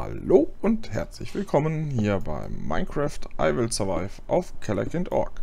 Hallo und herzlich willkommen hier bei Minecraft I Will Survive auf Kellerkind.org.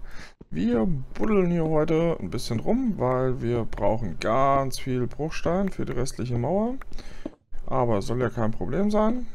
Wir buddeln hier heute ein bisschen rum, weil wir brauchen ganz viel Bruchstein für die restliche Mauer. Aber soll ja kein Problem sein.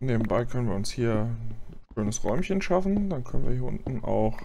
Nebenbei können wir uns hier ein schönes Räumchen schaffen. Dann können wir hier unten auch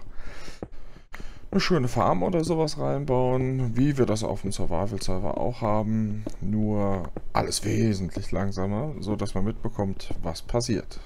eine schöne Farm oder sowas reinbauen, wie wir das auf dem Survival-Server auch haben, nur alles wesentlich langsamer, so dass man mitbekommt, was passiert.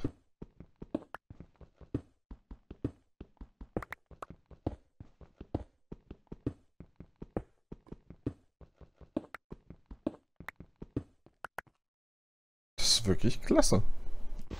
Das ist wirklich klasse.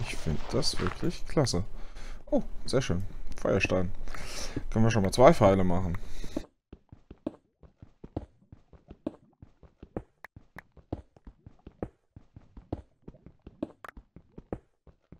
Ich finde das wirklich klasse. Oh, sehr schön. Feuerstein. Können wir schon mal zwei Pfeile machen.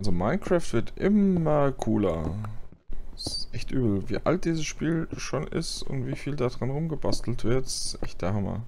Also Minecraft wird immer cooler. Ist echt übel. Wie alt dieses Spiel schon ist und wie viel da dran rumgebastelt wird, ist echt der Hammer.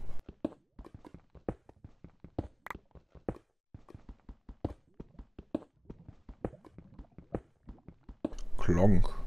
Klonk.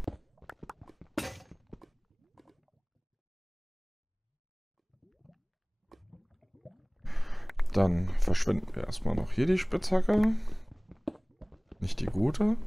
Dann verschwenden wir erstmal noch hier die Spitzhacke. Nicht die gute.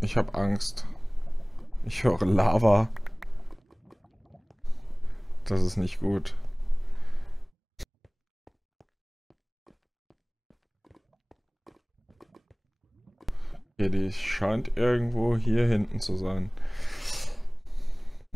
Ich habe Angst. Ich höre Lava. Das ist nicht gut. Okay, die scheint irgendwo hier hinten zu sein.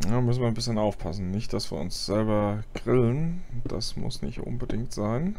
Da müssen wir ein bisschen aufpassen. Nicht, dass wir uns selber grillen. Das muss nicht unbedingt sein.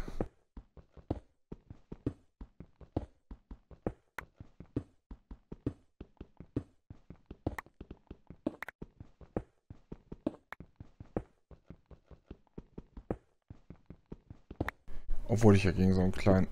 Obwohl ich ja gegen so einen kleinen...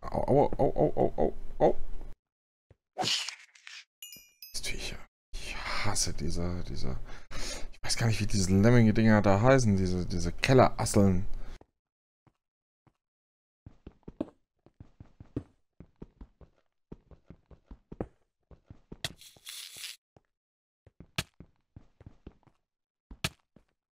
Au, au, au, au, au, au, au. Hasse diese, diese, ich weiß gar nicht, wie diese Lemminge-Dinger da heißen, diese, diese Kellerasseln.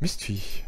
Mistviech.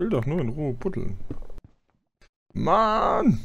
Will doch nur in Ruhe buddeln. Mann!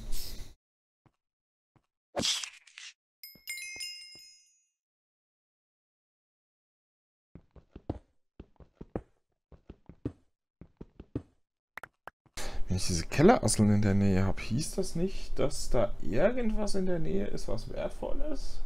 Wenn ich diese Kellerasseln in der Nähe habe, hieß das nicht, dass da irgendwas in der Nähe ist, was wertvoll ist?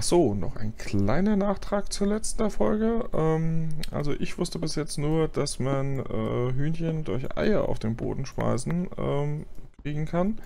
Ach so, noch ein kleiner Nachtrag zur letzten Folge. Ähm, also ich wusste bis jetzt nur, dass man äh, Hühnchen durch Eier auf den Boden schmeißen ähm, kriegen kann.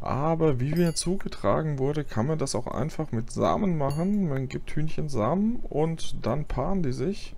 Aber wie mir zugetragen wurde, kann man das auch einfach mit Samen machen. Man gibt Hühnchen Samen und dann paaren die sich.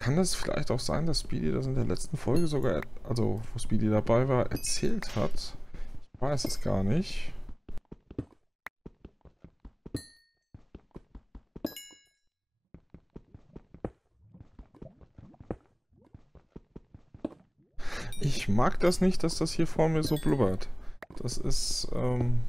Kann es vielleicht auch sein, dass Speedy das in der letzten Folge sogar, also wo Speedy dabei war, erzählt hat? Ich weiß es gar nicht. Ich mag das nicht, dass das hier vor mir so blubbert. Das ist ähm,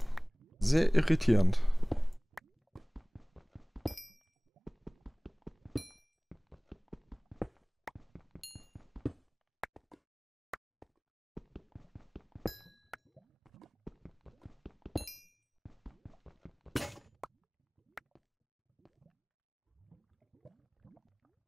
sehr irritierend.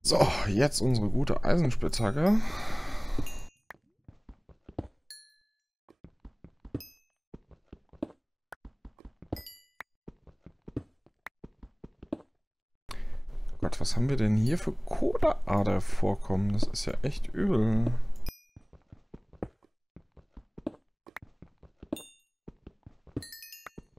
So, jetzt unsere gute Eisenspitzhacke. Gott, was haben wir denn hier für Kohleadervorkommen? Das ist ja echt übel.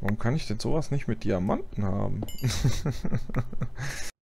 Warum kann ich denn sowas nicht mit Diamanten haben?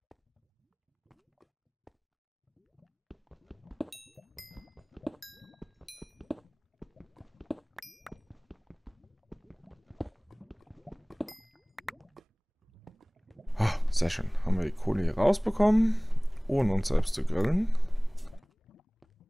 Sehr schön. Haben wir die Kohle hier rausbekommen, ohne uns selbst zu grillen.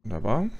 Wunderbar.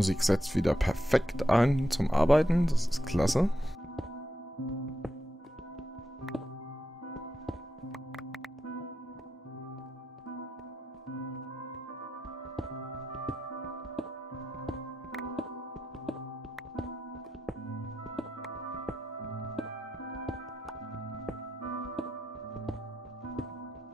Musik setzt wieder perfekt ein zum Arbeiten. Das ist klasse.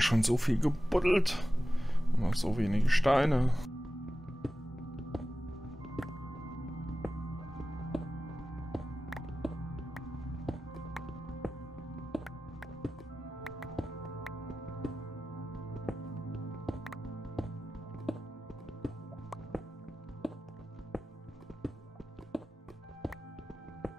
Schon so viel gebuddelt. Und noch so wenige Steine.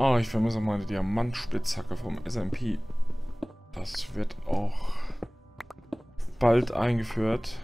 Oh, ich vermisse meine Diamantspitzhacke vom SMP. Das wird auch bald eingeführt.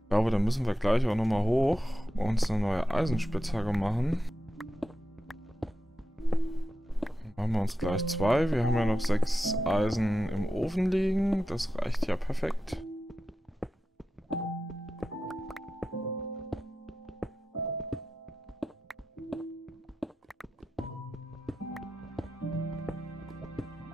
Ich glaube, da müssen wir gleich auch nochmal hoch und uns eine neue Eisenspitzhacke machen. Machen wir uns gleich zwei. Wir haben ja noch sechs Eisen im Ofen liegen. Das reicht ja perfekt.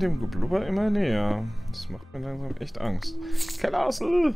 Dem Geblubber immer näher. Das macht mir langsam echt Angst. Kellerassel!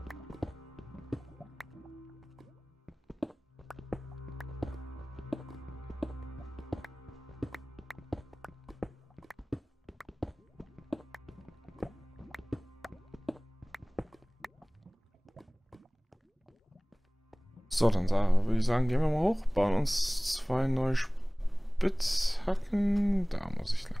Dann würde ich sagen, gehen wir mal hoch, bauen uns zwei neue Spitzhacken. Da muss ich lang.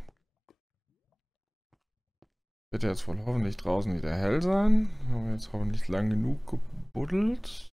Wird jetzt wohl hoffentlich draußen wieder hell sein. Haben wir jetzt hoffentlich lang genug gebuddelt.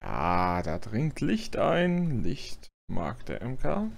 Ah, da dringt Licht ein. Licht mag der MK.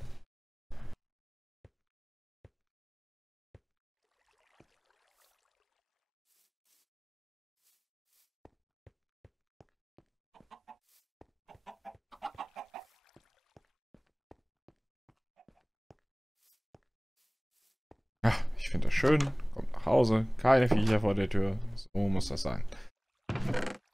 Ach, ich finde das schön. Kommt nach Hause. Keine Viecher vor der Tür. So muss das sein.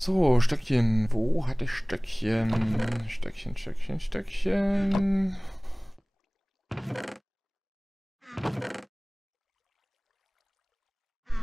So, Stöckchen. Wo hatte ich Stöckchen? Stöckchen, Stöckchen, Stöckchen.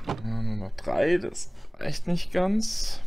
Ja, nur noch drei, das reicht nicht ganz.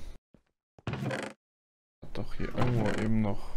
Hat doch hier irgendwo eben noch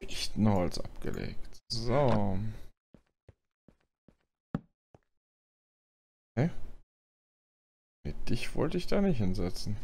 Fichtenholz abgelegt. So. Hä? Nee, dich wollte ich da nicht hinsetzen.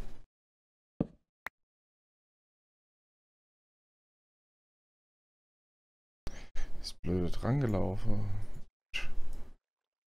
Das blöde drangelaufen.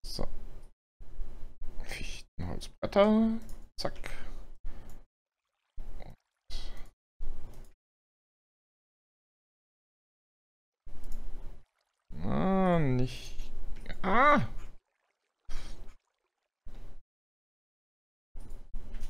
So. Fichtenholzbretter. Zack. Ah, nicht. Ah!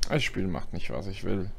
Das Spiel macht nicht, was ich will.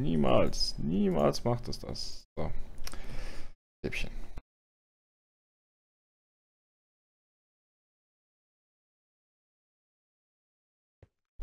Niemals, niemals macht es das. So. Häppchen.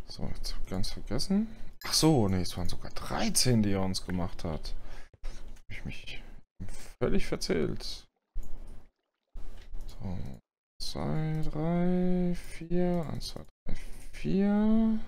So, jetzt ganz vergessen. Ach so, nee, es waren sogar 13, die er uns gemacht hat. Hab ich mich völlig verzählt. So, 2, 3, 4, 1, 2, 3, 4.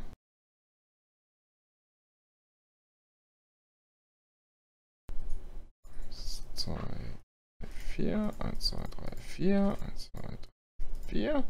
2, 4, 1, 2, 3, 4, 1, 2, 3, 4.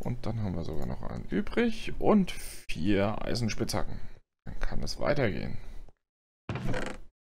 Und dann haben wir sogar noch einen übrig und vier Eisenspitzhacken. Dann kann es weitergehen.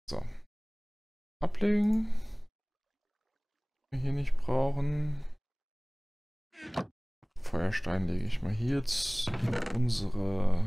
So. Ablegen. Hier nicht brauchen. Feuerstein lege ich mal hier jetzt in unsere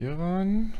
hier rein.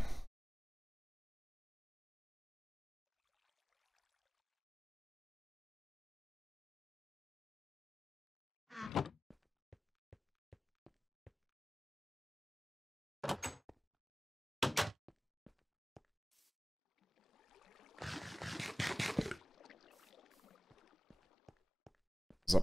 So.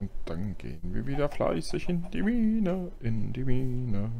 Und dann gehen wir wieder fleißig in die Mine, in die Mine.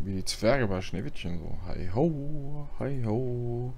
Wie die Zwerge bei Schneewittchen so. Hi ho, hi ho.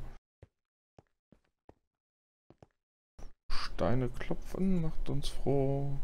Steine klopfen macht uns froh.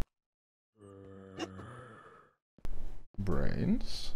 Brains.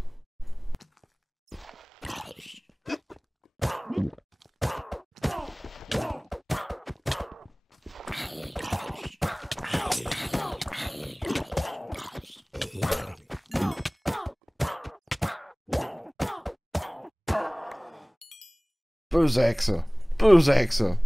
Böse Hexe. Böse Hexe.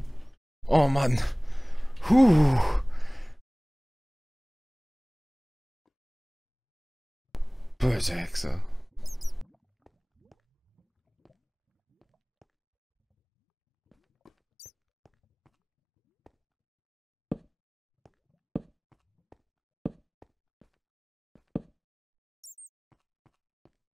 Oh Mann. Huh. Böse Hexe.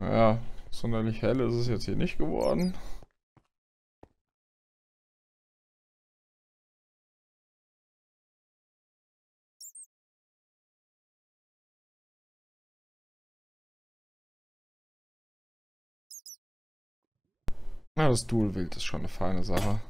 Ja, sonderlich hell ist es jetzt hier nicht geworden. Ja, das Dual-Wild ist schon eine feine Sache.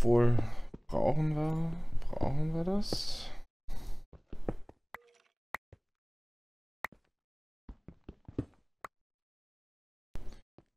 Obwohl, brauchen wir, brauchen wir das?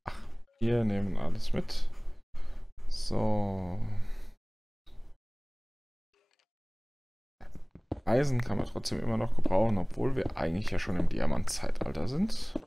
Ach, wir nehmen alles mit. So. Eisen kann man trotzdem immer noch gebrauchen, obwohl wir eigentlich ja schon im Diamantzeitalter sind.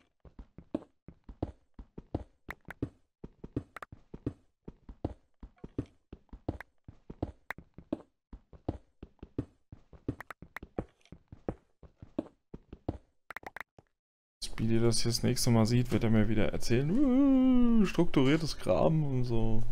Speedy das hier das nächste Mal sieht, wird er mir wieder erzählen, strukturiertes Graben und so.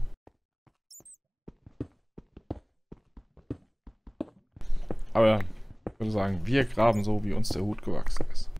Aber ich würde sagen, wir graben so, wie uns der Hut gewachsen ist.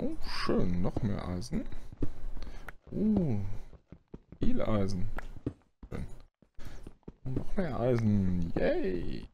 Oh, schön. Noch mehr Eisen. Uh, viel Eisen. Schön. Noch mehr Eisen. Yay.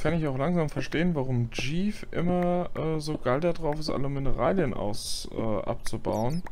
Jetzt kann ich auch langsam verstehen, warum Jeeve immer äh, so geil darauf ist, alle Mineralien aus äh, abzubauen.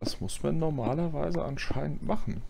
Das muss man normalerweise anscheinend machen.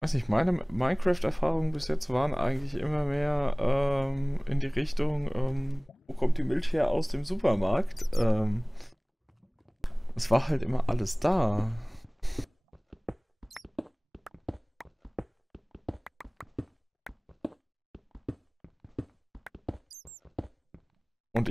weiß nicht, meine Minecraft-Erfahrungen bis jetzt waren eigentlich immer mehr ähm, in die Richtung, ähm, wo kommt die Milch her aus dem Supermarkt? Ähm, es war halt immer alles da.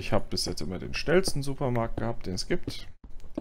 Ich habe bis jetzt immer den schnellsten Supermarkt gehabt, den es gibt.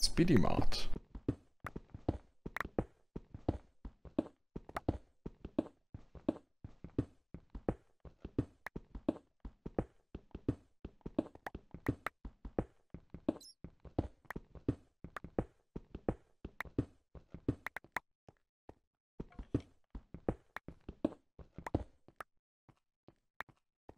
Speedy Mart.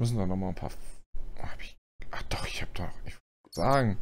Müssen da noch mal ein paar... Ich... Ach doch, ich hab doch... Ich sagen...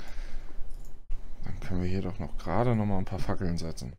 Dann können wir hier doch noch gerade noch mal ein paar Fackeln setzen.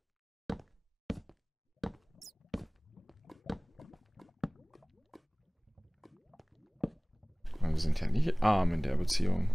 wir sind ja nicht arm in der Beziehung.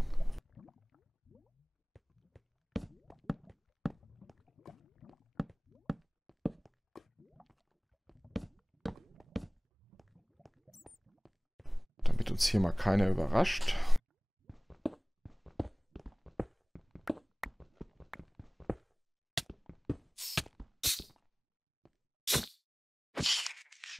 Uns hier mal keiner überrascht.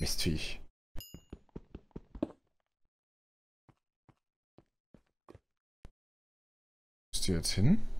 Mistviech. Bist du jetzt hin?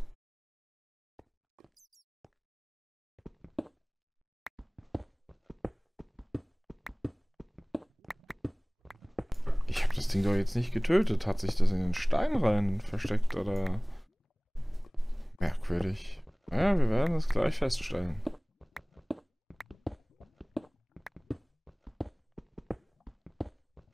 Ding doch jetzt nicht getötet. Hat sich das in den Stein rein versteckt oder... Merkwürdig. Ja, wir werden es gleich feststellen.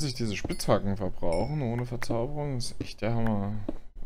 Schnell sich diese Spitzhacken verbrauchen ohne Verzauberung ist echt der Hammer.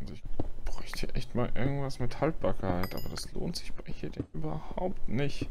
Also ich bräuchte echt mal irgendwas mit Haltbarkeit, aber das lohnt sich bei hier überhaupt nicht.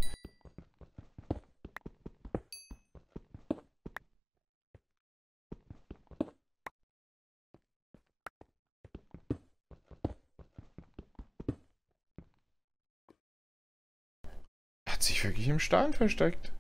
Hat sich wirklich im Stein versteckt.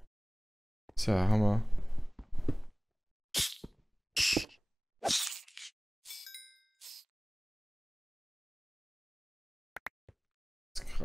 Ist ja Hammer.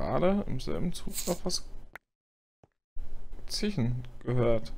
Gerade im selben Zug noch was Zischen gehört.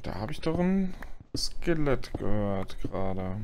Und da habe ich doch ein Skelett gehört gerade.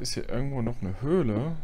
Ist hier irgendwo noch eine Höhle.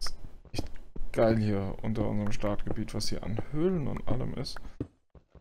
Ist echt geil hier unter unserem Startgebiet, was hier an Höhlen und allem ist.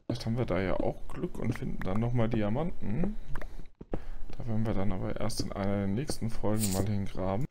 Vielleicht haben wir da ja auch Glück und finden dann nochmal Diamanten. Da werden wir dann aber erst in einer der nächsten Folgen mal hingraben.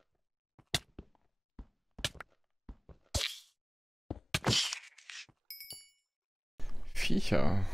Viecher.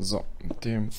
So, dem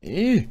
Eh.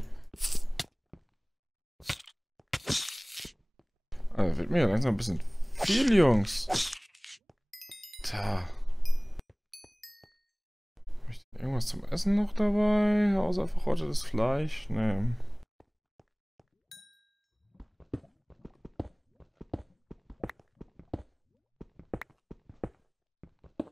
Also wird mir ja langsam ein bisschen viel, Jungs. Da. Irgendwas zum Essen noch dabei? Außer verrottetes Fleisch? Nee.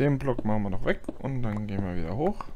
Den Block machen wir noch weg und dann gehen wir wieder hoch.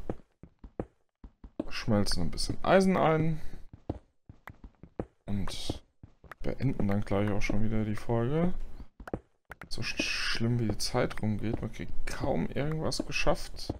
Schmelzen ein bisschen Eisen ein. Und beenden dann gleich auch schon wieder die Folge. So schlimm wie die Zeit rumgeht, man kriegt kaum irgendwas geschafft.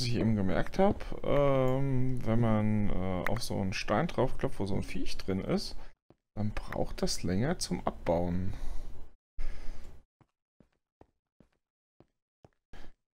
Was ich eben gemerkt habe, ähm, wenn man äh, auf so einen Stein draufklopft, wo so ein Viech drin ist, dann braucht das länger zum Abbauen.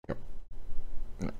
Ja.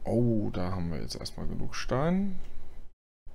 Oh, da haben wir jetzt erstmal genug Stein.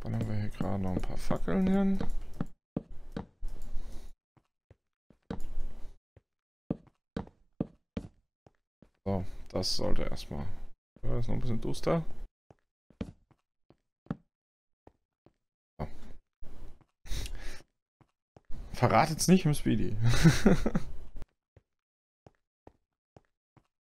Dann haben wir hier gerade noch ein paar Fackeln hin. So, das sollte erstmal da ist noch ein bisschen duster. Ja. Verratet's nicht im Speedy.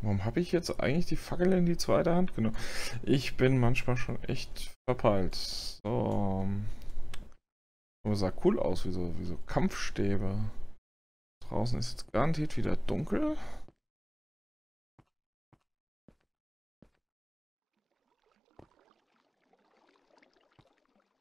Warum habe ich jetzt eigentlich die Fackel in die zweite Hand genommen? Ich bin manchmal schon echt verpeilt. So. Aber sah cool aus, wie so, wie so Kampfstäbe. Draußen ist jetzt garantiert wieder dunkel.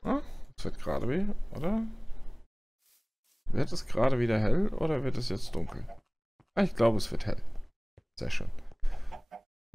Ah, es wird gerade wieder, oder? Wird es gerade wieder hell oder wird es jetzt dunkel? Ah, ich glaube, es wird hell. Sehr schön.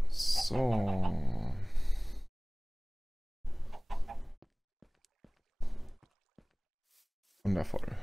So. Wundervoll.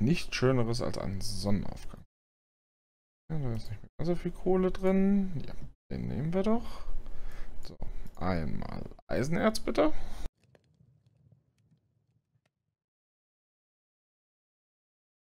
Nichts Schöneres als ein Sonnenaufgang. Ja, da ist nicht mehr so viel Kohle drin. Ja, den nehmen wir doch. So, einmal Eisenerz bitte.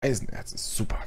Eisenerz ist super.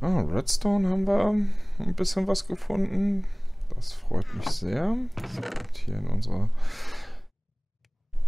Ah, Redstone haben wir ein bisschen was gefunden. Das freut mich sehr. Das hier in unserer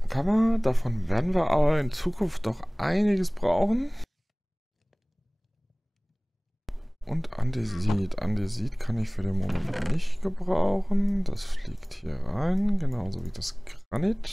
Kammer. Davon werden wir aber in Zukunft doch einiges brauchen. Und Andesit. Andesit kann ich für den Moment nicht gebrauchen. Das fliegt hier rein, genauso wie das Granit.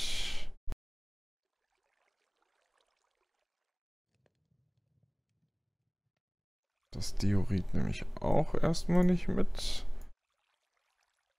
Das Diorit nehme ich auch erstmal nicht mit.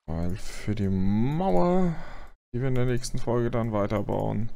Weil für die Mauer, die wir in der nächsten Folge dann weiterbauen,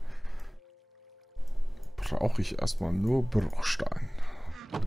brauche ich erstmal nur Bruchstein.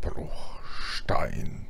Bruchstein.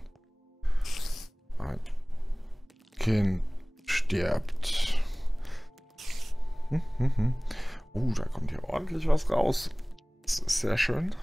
Ein Kind stirbt. Hm, hm, hm. Uh, da kommt hier ordentlich was raus. Das ist sehr schön.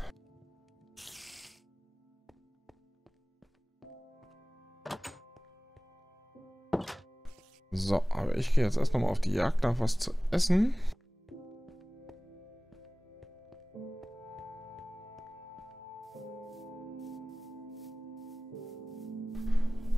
So, aber ich gehe jetzt erst nochmal auf die Jagd nach was zu essen.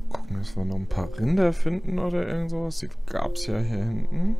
Gucken, dass wir noch ein paar Rinder finden oder irgend sowas. Die gab es ja hier hinten.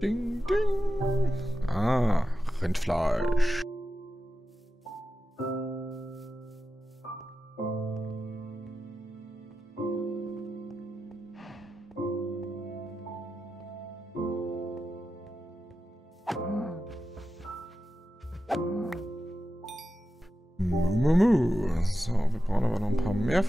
Ding, ding. Ah, Rindfleisch.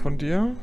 Von dir.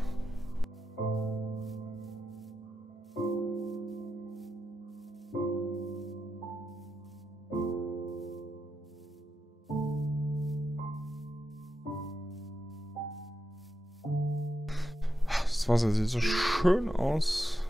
Das Wasser sieht so schön aus.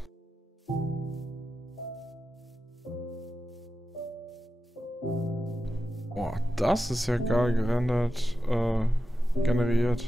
das ist ja geil gerendert, äh, generiert.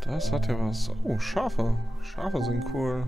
Das hat ja was. Oh, Schafe. Schafe sind cool.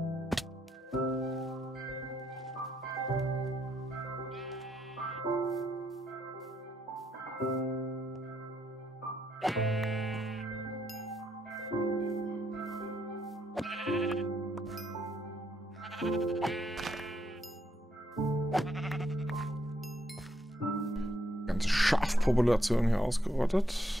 Schafpopulation hier ausgerottet.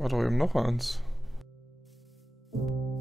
War doch eben noch eins.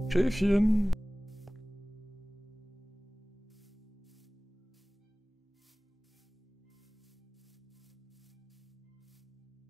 Schäfchen.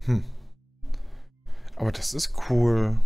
Hm. Aber das ist cool.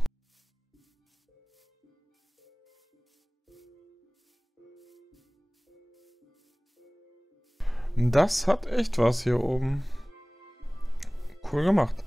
Das hat echt was hier oben. Cool gemacht.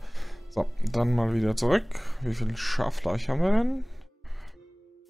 So, dann mal wieder zurück. Wie viel Schaffleisch haben wir denn?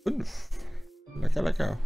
Fünf. Lecker, lecker.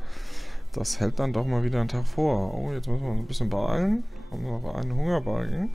Das hält dann doch mal wieder einen Tag vor. Oh, jetzt müssen wir uns ein bisschen beeilen. Haben wir aber einen Hungerbalken.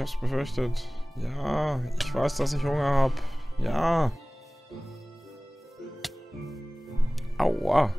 Ich hab's befürchtet. Ja, ich weiß, dass ich Hunger hab. Ja. Aua.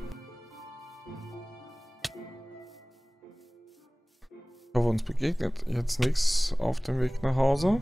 Ich hoffe, uns begegnet jetzt nichts auf dem Weg nach Hause.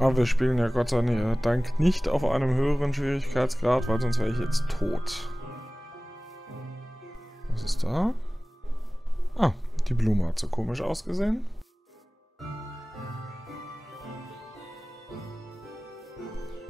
Aber wir spielen ja Gott sei Dank nicht auf einem höheren Schwierigkeitsgrad, weil sonst wäre ich jetzt tot. Was ist da? Ah, die Blume hat so komisch ausgesehen.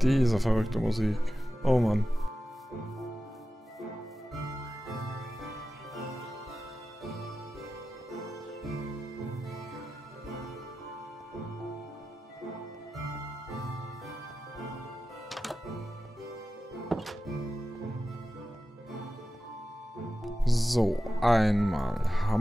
Diese verrückte Musik. Oh Mann.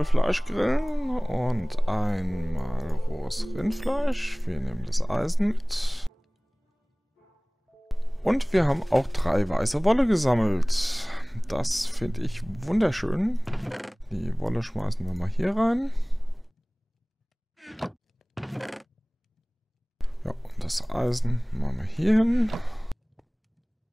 Einmal Hammelfleisch grillen und einmal rohes Rindfleisch. Wir nehmen das Eisen mit. Und wir haben auch drei weiße Wolle gesammelt. Das finde ich wunderschön. Die Wolle schmeißen wir mal hier rein. Ja, und das Eisen machen wir hier hin.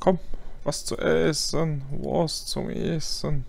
Komm, was zu essen, was zum Essen.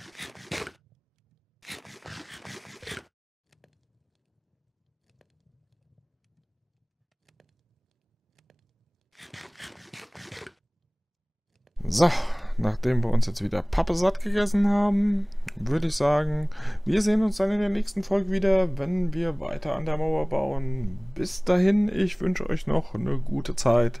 So, nachdem wir uns jetzt wieder Pappe satt gegessen haben, würde ich sagen, wir sehen uns dann in der nächsten Folge wieder, wenn wir weiter an der Mauer bauen. Bis dahin, ich wünsche euch noch eine gute Zeit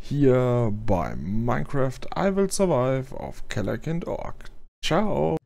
hier bei Minecraft I Will Survive auf Kellerkind.org. Ciao!